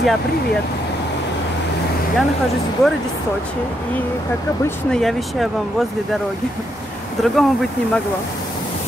Друзья, привет! Я нахожусь в городе Сочи, и, как обычно, я вещаю вам возле дороги. Другому быть не могло.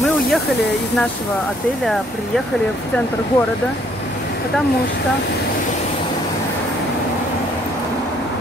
Мы уехали из нашего отеля, приехали в центр города, потому что...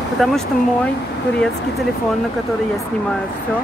Потому что мой турецкий телефон, на который я снимаю все,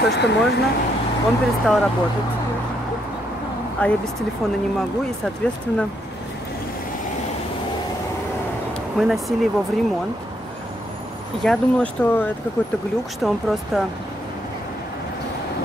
то, что можно, он перестал работать. А я без телефона не могу, и, соответственно, мы носили его в ремонт. Я думала, что это какой-то глюк, что он просто,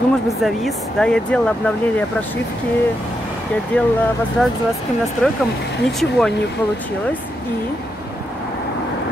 ну, может быть, завис. Да, я делала обновление прошивки, я делала возврат к заводским настройкам. Ничего не получилось. И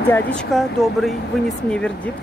дядечка добрый вынес мне вердикт,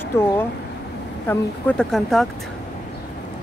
что там какой-то контакт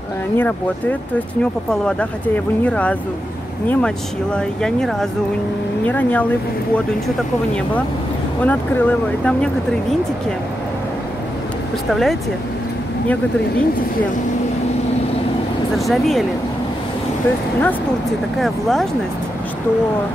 э, не работает. То есть в него попала вода, хотя я его ни разу не мочила, я ни разу не роняла его в воду, ничего такого не было. Он открыл его, и там некоторые винтики, представляете, некоторые винтики заржавели. То есть у нас в Турции такая влажность, что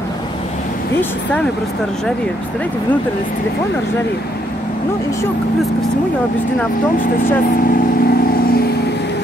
вещи сами просто ржавеют. Представляете, внутренность телефона ржавеет. Ну, еще плюс ко всему я убеждена в том, что сейчас...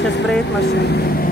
Сейчас проедет машина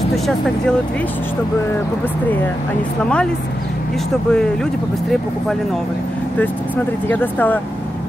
что сейчас так делают вещи, чтобы побыстрее они сломались и чтобы люди побыстрее покупали новые. То есть, смотрите, я достала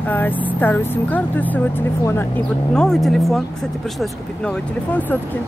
э, старую сим-карту из своего телефона, и вот новый телефон, кстати, пришлось купить новый телефон все-таки.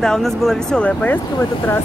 Да, у нас была веселая поездка в этот раз.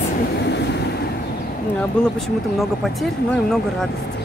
Было почему-то много потерь, но и много радости.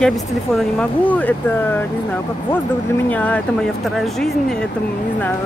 Я без телефона не могу, это, не знаю, как воздух для меня, это моя вторая жизнь, это, не знаю,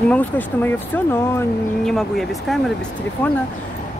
не могу сказать, что мое все, но не могу я без камеры, без телефона,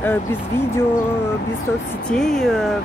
э, без видео, без соцсетей. Э.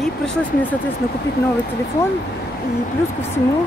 И пришлось мне, соответственно, купить новый телефон. И плюс ко всему,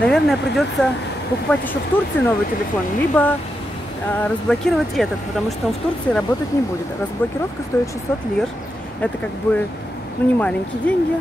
наверное, придется покупать еще в Турции новый телефон, либо э, разблокировать этот, потому что он в Турции работать не будет. Разблокировка стоит 600 лир. Это как бы, ну, не маленькие деньги.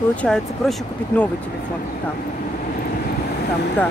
Получается, проще купить новый телефон там. Там, да.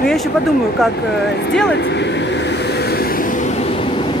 Но я еще подумаю, как э, сделать.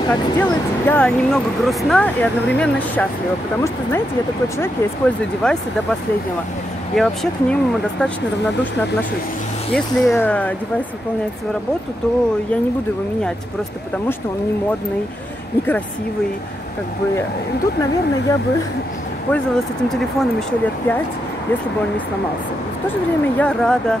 Как сделать. Я немного грустна и одновременно счастлива, потому что, знаете, я такой человек, я использую девайсы до последнего. Я вообще к ним достаточно равнодушно отношусь. Если э, девайс выполняет свою работу, то я не буду его менять, просто потому что он не модный, некрасивый. Как бы. И тут, наверное, я бы пользовалась этим телефоном еще лет пять, если бы он не сломался. И в то же время я рада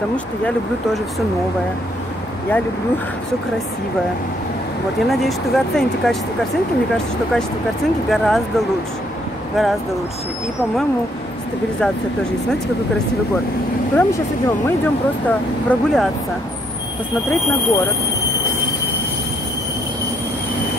потому что я люблю тоже все новое. Я люблю все красивое. Вот, я надеюсь, что вы оцените качество картинки. Мне кажется, что качество картинки гораздо лучше. Гораздо лучше. И, по-моему, стабилизация тоже есть. Смотрите, какой красивый город. Куда мы сейчас идем? Мы идем просто прогуляться, посмотреть на город.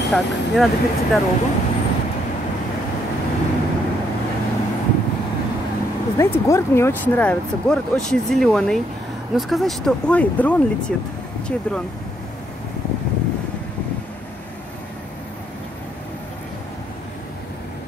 Так, мне надо перейти дорогу. Знаете, город мне очень нравится. Город очень зеленый. Но сказать, что... Ой, дрон летит. Чей дрон?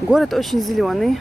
Город очень зеленый.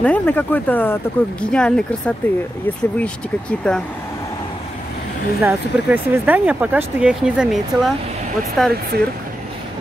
Наверное, какой-то такой гениальной красоты, если вы ищете какие-то, не знаю, супер красивые здания. Пока что я их не заметила. Вот старый цирк.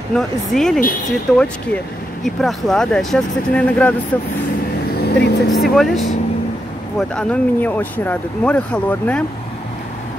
Но зелень, цветочки и прохлада. Сейчас, кстати, наверное, градусов 30 всего лишь. Вот, оно меня очень радует. Море холодное.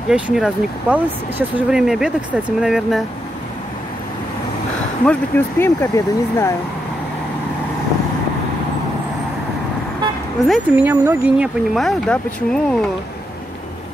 Я еще ни разу не купалась. Сейчас уже время обеда, кстати. Мы, наверное, может быть, не успеем к обеду, не знаю. Вы знаете, меня многие не понимают, да, почему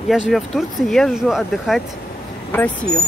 я, живя в Турции, езжу отдыхать в Россию.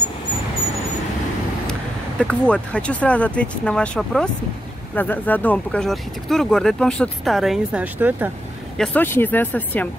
Так вот, хочу сразу ответить на ваш вопрос. Заодно вам покажу архитектуру города. Это, по-моему, что-то старое, я не знаю, что это. Я Сочи не знаю совсем.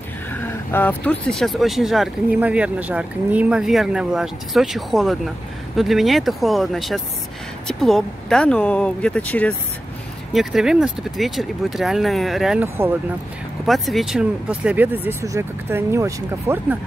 А, в Турции сейчас очень жарко, неимоверно жарко, неимоверная влажность. В Сочи холодно. Но для меня это холодно. Сейчас тепло, да, но где-то через некоторое время наступит вечер и будет реально, реально холодно. Купаться вечером после обеда здесь уже как-то не очень комфортно.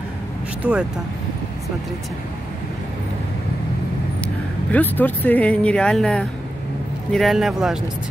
Что это? Смотрите. Плюс в Турции нереальная, нереальная влажность.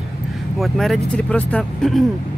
Вот, мои родители просто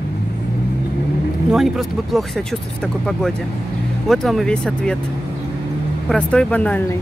Ну, они просто будут плохо себя чувствовать в такой погоде. Вот вам и весь ответ. Простой и банальный.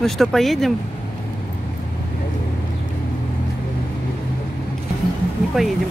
Ну что, поедем? Не поедем.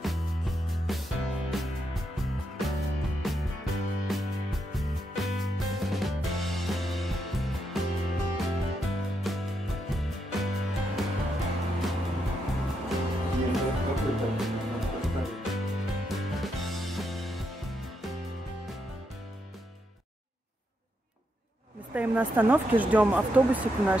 Стоим на остановке, ждем автобусик наш,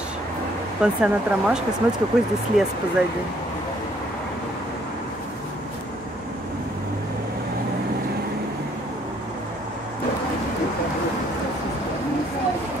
пансионат Ромашка. Смотрите, какой здесь лес позади.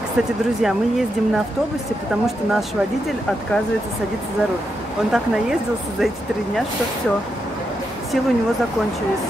Кстати, друзья, мы ездим на автобусе, потому что наш водитель отказывается садиться за руль. Он так наездился за эти три дня, что все, силы у него закончились.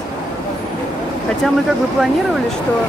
Хотя мы как бы планировали, что,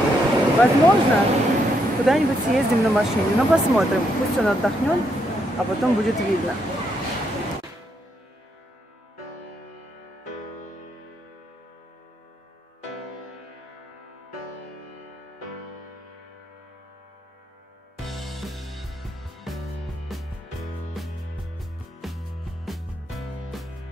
возможно, куда-нибудь съездим на машине. Но посмотрим. Пусть он отдохнет, а потом будет видно.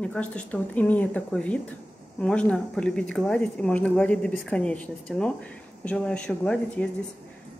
Мне кажется, что вот имея такой вид, можно полюбить гладить, и можно гладить до бесконечности. Но желающую гладить я здесь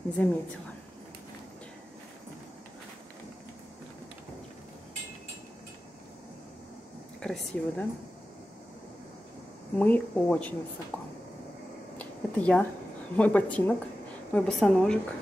не заметила. Красиво, да? Мы очень высоко. Это я, мой ботинок, мой босоножек.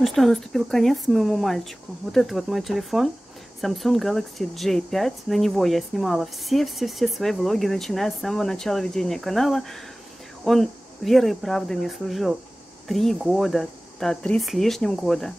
Ну что, наступил конец моему мальчику. Вот это вот мой телефон. Samsung Galaxy J5. На него я снимала все-все-все свои влоги, начиная с самого начала ведения канала. Он верой и правдой мне служил три года, да, три с лишним года.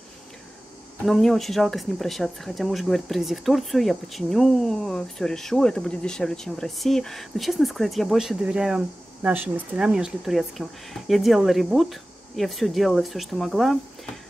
Но мне очень жалко с ним прощаться. Хотя муж говорит, привези в Турцию, я починю, все решу, это будет дешевле, чем в России. Но, честно сказать, я больше доверяю нашим мастерам, нежели турецким. Я делала ребут, я все делала, все, что могла,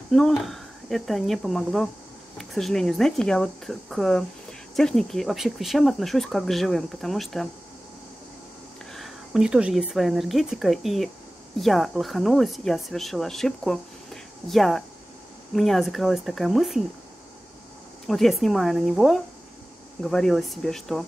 но это не помогло к сожалению. Знаете, я вот к технике, вообще к вещам отношусь как к живым, потому что у них тоже есть своя энергетика, и я лоханулась, я совершила ошибку, я, у меня закралась такая мысль, вот я снимая на него, говорила себе, что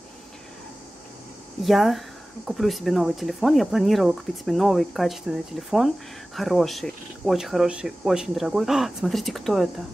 я куплю себе новый телефон. Я планировала купить себе новый качественный телефон, хороший, очень хороший, очень дорогой. А, смотрите, кто это?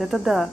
Это да.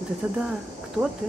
Вот это да. Кто ты?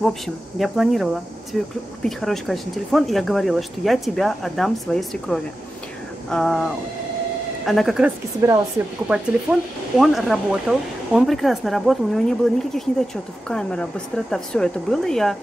В общем, я планировала себе купить хороший качественный телефон, и я говорила, что я тебя отдам своей свекрови. А, она как раз таки собиралась себе покупать телефон, он работал, он прекрасно работал, у него не было никаких недочетов, камера, быстрота, все это было, я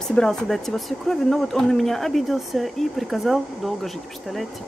собирался дать его свекрови, но вот он на меня обиделся и приказал долго жить, представляете?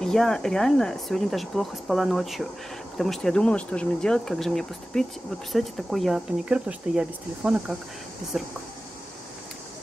Я реально сегодня даже плохо спала ночью, потому что я думала, что же мне делать, как же мне поступить. Вот, представьте, такой я паникер, потому что я без телефона, как без рук.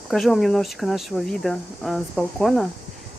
Покажу вам немножечко нашего вида э, с балкона.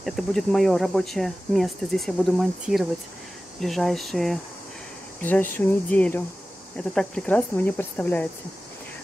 Это будет мое рабочее место. Здесь я буду монтировать ближайшие, ближайшую неделю. Это так прекрасно, вы не представляете.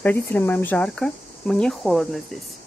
Родителям моим жарко, мне холодно здесь.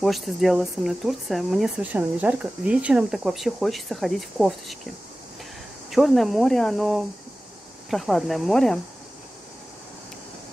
Вот что сделала со мной Турция. Мне совершенно не жарко. Вечером так вообще хочется ходить в кофточке. Черное море, оно прохладное море.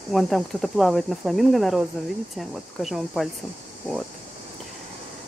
Вон там кто-то плавает на фламинго на розовом, видите? Вот покажу вам пальцем. Вот.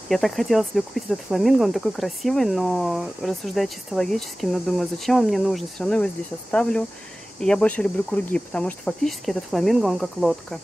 Я так хотела себе купить этот фламинго, он такой красивый, но рассуждая чисто логически, но думаю, зачем он мне нужен, все равно его здесь оставлю. И я больше люблю круги, потому что фактически этот фламинго, он как лодка.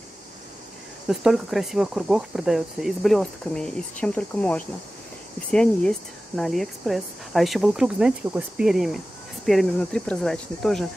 Но столько красивых кругов продается, и с блестками, и с чем только можно. И все они есть на Алиэкспресс. А еще был круг, знаете, какой, с перьями. С перьями внутри прозрачный. Тоже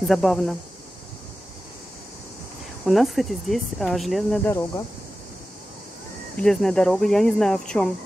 забавно. У нас, кстати, здесь а, железная дорога. Железная дорога. Я не знаю, в чем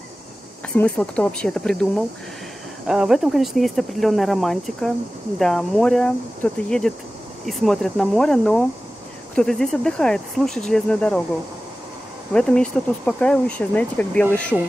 смысл, кто вообще это придумал. А, в этом, конечно, есть определенная романтика. Да, море. Кто-то едет и смотрит на море, но кто-то здесь отдыхает, слушает железную дорогу. В этом есть что-то успокаивающее, знаете, как белый шум.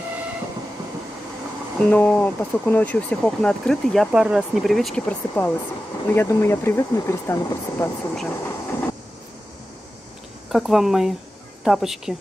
Но поскольку ночью у всех окна открыты, я пару раз с непривычки просыпалась. Но я думаю, я привыкну и перестану просыпаться уже. Как вам мои тапочки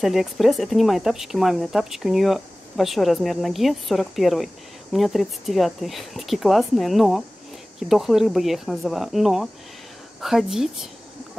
с Алиэкспресс? Это не мои тапочки, мамины тапочки. У нее большой размер ноги, 41 У меня 39 Такие классные, но... Такие дохлые рыбы я их называю. Но ходить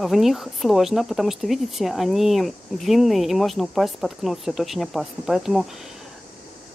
в них сложно, потому что, видите, они длинные и можно упасть, споткнуться. Это очень опасно. Поэтому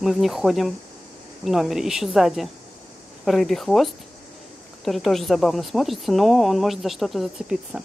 мы в них ходим в номере. Еще сзади рыбий хвост, который тоже забавно смотрится, но он может за что-то зацепиться.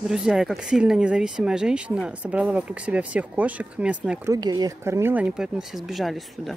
Друзья, я как сильно независимая женщина собрала вокруг себя всех кошек, местные круги, я их кормила, они поэтому все сбежали сюда.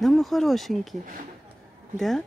Да, мой хорошенький. Да?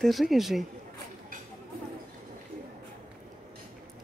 Ты рыжий.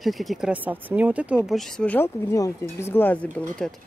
Смотрите, какие красавцы. Мне вот этого больше всего жалко, где он здесь, безглазый был, вот этот.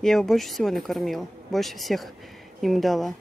Я его больше всего накормила. Больше всех им дала.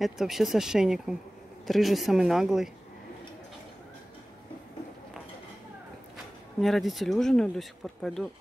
Это вообще с ошейником. Рыжий самый наглый. У меня родители ужинают до сих пор. Пойду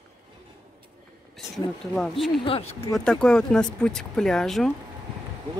посижу на той лавочке. Вот такой вот у нас путь к пляжу.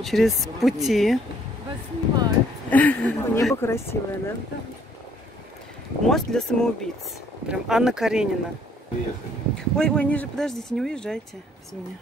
Через пути. Небо красивое, да? Мост для самоубийц. Прям Анна Каренина. Ой, ой, ниже, подождите, не уезжайте без меня.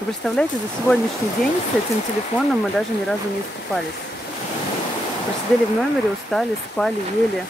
Вы представляете, за сегодняшний день с этим телефоном мы даже ни разу не искупались. Посидели в номере, устали, спали, ели.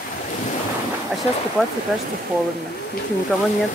А сейчас купаться, кажется, холодно. Видите, никого нет.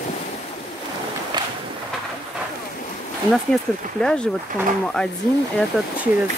У нас несколько пляжей, вот, по-моему, один этот через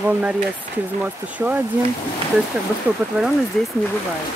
волнорез, через мост еще один. То есть, как бы столпотворенно здесь не бывает.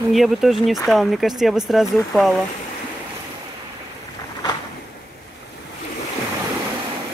Я бы тоже не встала. Мне кажется, я бы сразу упала.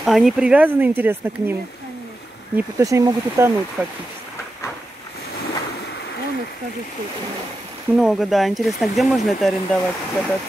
А они привязаны, интересно, к ним? Не, потому что они могут утонуть фактически. Вон, скажи, сколько много. Много, да. Интересно, где можно это арендовать, кататься?